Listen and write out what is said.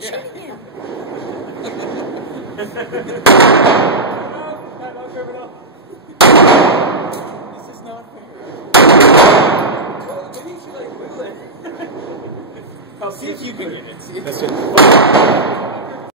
Yeah. this is not fair. Well, maybe you should like wiggle it. I'll see if you can get it. See if- That's it.